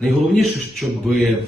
Найголовніше, щоб е,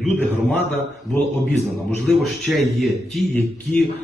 люди, громада була обізнана. Можливо, ще є ті, які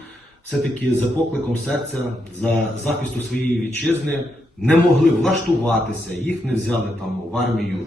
все-таки за покликом серця, за захисту своєї вітчизни не могли влаштуватися, їх не взяли там в армію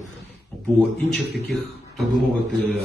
по інших таких, так би мовити,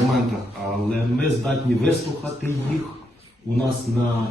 моментах. Але ми здатні вислухати їх у нас на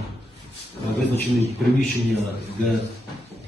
визначене приміщення, де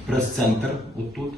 прес-центр отут,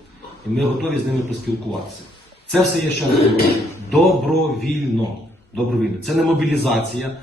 і ми готові з ними поспілкуватися. Це все є ще добровільно. Добровільно. Це не мобілізація,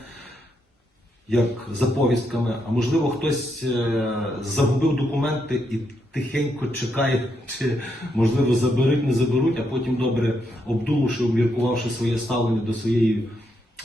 як за повістками, а можливо хтось е, загубив документи і тихенько чекає, чи можливо заберуть, не заберуть, а потім добре обдумавши, обміркувавши своє ставлення до своєї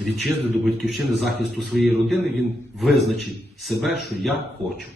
вітчизни, до батьківщини, захисту своєї родини, він визначить себе, що я хочу.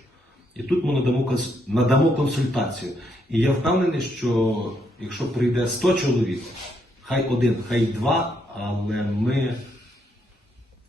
І тут ми надамо консультацію. І я впевнений, що якщо прийде 100 чоловік, хай один, хай два, але ми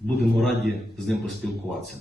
будемо раді з ним поспілкуватися.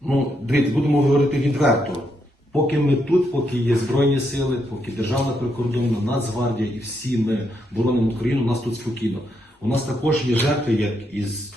Ну, дивіться, будемо говорити відверто. Поки ми тут, поки є Збройні сили, поки Державна прикордонна, Нацгвардія і всі ми боронимо Україну, у нас тут спокійно. У нас також є жертви, як із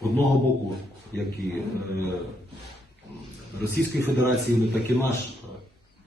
одного боку, як і е, Російської Федерації, так і наш е,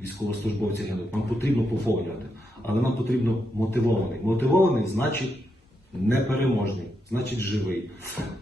військовослужбовці гинуть. Нам потрібно поповнювати, але нам потрібно мотивований. Мотивований значить непереможний, значить живий.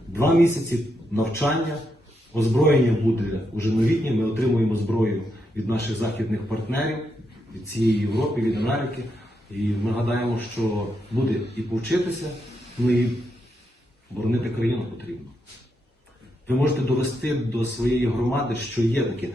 Два місяці навчання, озброєння буде уже новітнє. Ми отримуємо зброю від наших західних партнерів, від цієї Європи, від Америки. І ми гадаємо, що буде і повчитися, ну і боронити країну потрібно. Ви можете довести до своєї громади, що є таке.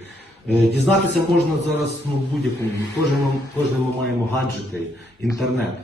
Е, Дізнатися можна зараз ну, будь-якому. Кожен, кожен ми маємо гаджети, інтернет,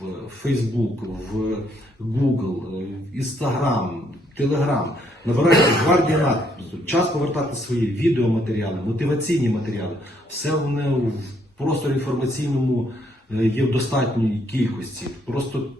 в Facebook, в Google, е, Instagram, Telegram. Набирайте гвардія НАТО. Час повертати свої відеоматеріали, мотиваційні матеріали. Все вони в просторі інформаційному е, є в достатній кількості. Просто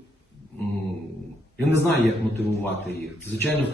я не знаю, як мотивувати їх. Звичайно,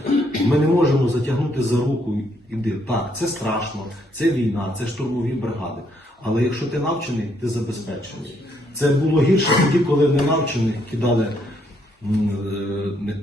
ми не можемо затягнути за руку іди. Так, це страшно, це війна, це штурмові бригади. Але якщо ти навчений, ти забезпечений. Це було гірше тоді, коли не навчених кидали, е,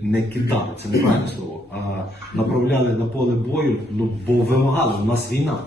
не, кидали, це неправильне слово, а направляли на поле бою, ну бо вимагали, у нас війна.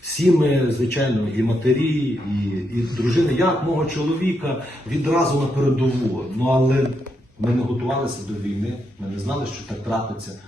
Всі ми, звичайно, і матері, і, і дружини, як мого чоловіка відразу на передову. Ну але ми не готувалися до війни, ми не знали, що так трапиться.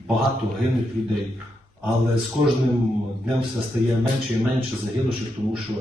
Багато гинуть людей. Але з кожним днем все стає менше і менше загинувших, тому що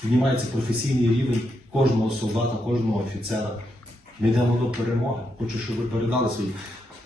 піднімається професійний рівень кожного солдата, кожного офіцера. Ми йдемо до перемоги. Хочу, щоб ви передали свої.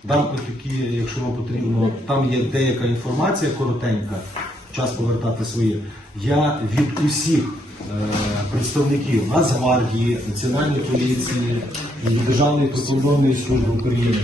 Дам такі, якщо вам потрібно, там є деяка інформація коротенька, час повертати своє. Я від усіх представників Нацгвардії, Національної поліції, Державної прикордонної служби України.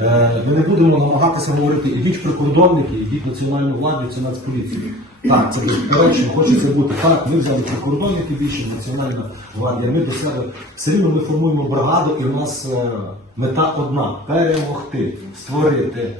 Е, ми не будемо намагатися говорити ідіть прикордонники, ідіть національну владу, це Нацполіцію. Так, це безперечно, хочеться бути. Так, ми взяли прикордонники більше, Національна гвардія. Ми до себе все рівно ми формуємо бригаду, і у нас е, мета одна перемогти, створити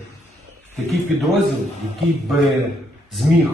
такий підрозділ, який би зміг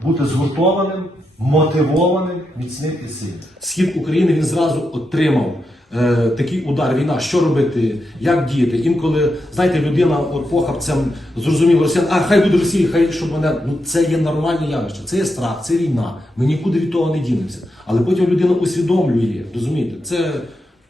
бути згуртованим, мотивованим, міцним і сильним. Схід України він зразу отримав е, такий удар. Війна, що робити, як діяти. Інколи, знаєте, людина от похабцем зрозуміла росіян, а хай буде Росія, хай щоб мене. Ну це є нормальне явище, це є страх, це війна. Ми нікуди від того не дінемося. Але потім людина усвідомлює, розумієте, це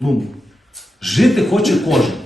ну жити хоче кожен.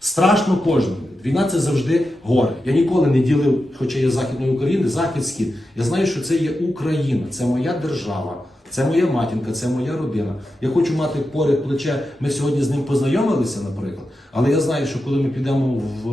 Страшно кожному. Війна це завжди горе. Я ніколи не ділив, хоча я Західної України, Захід Схід. Я знаю, що це є Україна, це моя держава, це моя матінка, це моя родина. Я хочу мати поряд плече. Ми сьогодні з ним познайомилися, наприклад. Але я знаю, що коли ми підемо в,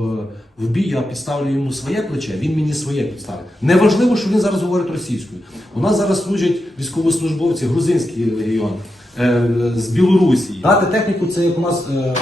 в бій, я підставлю йому своє плече, він мені своє підставить. Неважливо, що він зараз говорить російською. У нас зараз служать військовослужбовці, грузинський легіон. е, З Білорусі. Дати техніку це як у нас е,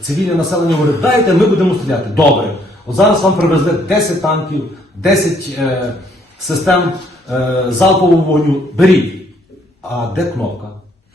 цивільне населення говорить, дайте, ми будемо стріляти. Добре. От зараз вам привезли 10 танків, 10 е, систем е, залпового вогню. Беріть. А де кнопка?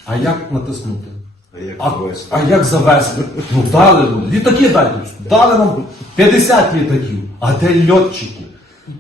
А як натиснути? А як А, завести? а як завести? Ну дали ну, літаки дайте. Дали нам 50 літаків. А де льотчики?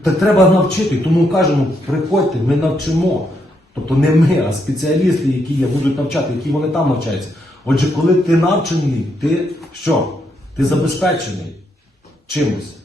Та треба навчити. Тому кажемо, приходьте, ми навчимо. Тобто не ми, а спеціалісти, які є, будуть навчати, які вони там навчаються. Отже, коли ти навчений, ти що? Ти забезпечений чимось.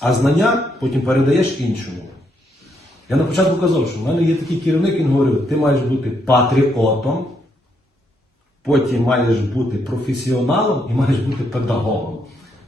А знання потім передаєш іншому. Я на початку казав, що в мене є такий керівник, він говорив, ти маєш бути патріотом, потім маєш бути професіоналом і маєш бути педагогом.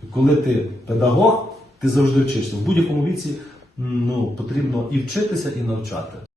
І коли ти педагог, ти завжди вчишся. В будь-якому віці ну, потрібно і вчитися, і навчати.